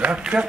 Giacca.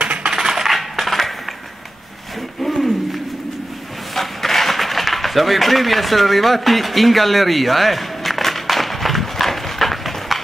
Siamo i primi a essere arrivati in galleria, eh.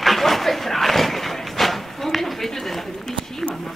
Un po' spettrale anche questa. Un po' meno peggio della cima, ma.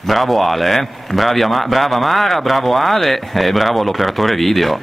Bravo Ale, eh? Bravi Ama- brava Mara, bravo Ale e bravo l'operatore video.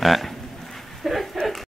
Eh.